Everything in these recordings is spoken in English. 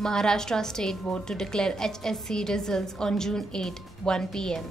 Maharashtra State Board to declare HSC results on June 8, 1 pm.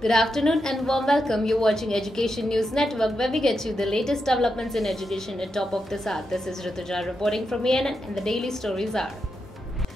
Good afternoon and warm welcome. You're watching Education News Network where we get you the latest developments in education at top of this hour. This is Rituja reporting from ENN and the daily stories are.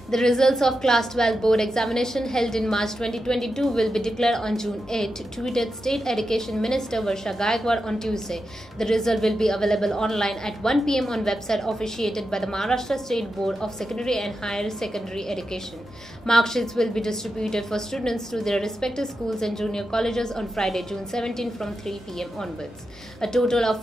The results of Class 12 board examination held in March 2022 will be declared on June 8, tweeted State Education Minister Varsha Gaikwad on Tuesday. The result will be available online at 1 pm on website officiated by the Maharashtra State Board of Secondary and Higher Secondary Education. Mark sheets will be distributed for students to their respective schools and junior colleges on Friday, June 17 from 3 pm onwards. A total of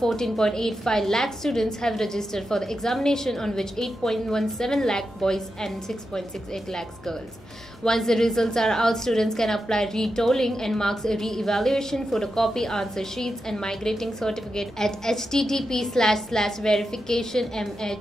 14.85 lakh students have registered for the examination on which 8.17 lakh boys and 6 6.68 lakhs girls. Once the results are out, students can apply retolling and marks re-evaluation, photocopy answer sheets and migrating certificate at http slash slash verification mhhsc.ac.in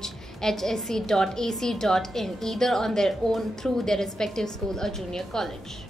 either on their own through their respective school or junior college.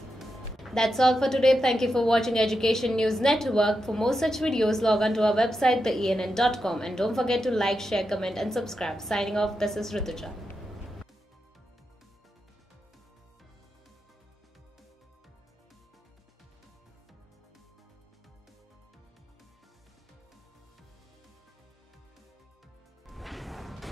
That's all for today. Thank you for watching Education News Network. For more such videos, log on to our website, theENN.com. And don't forget to like, share, comment, and subscribe. Signing off, this is Rituja.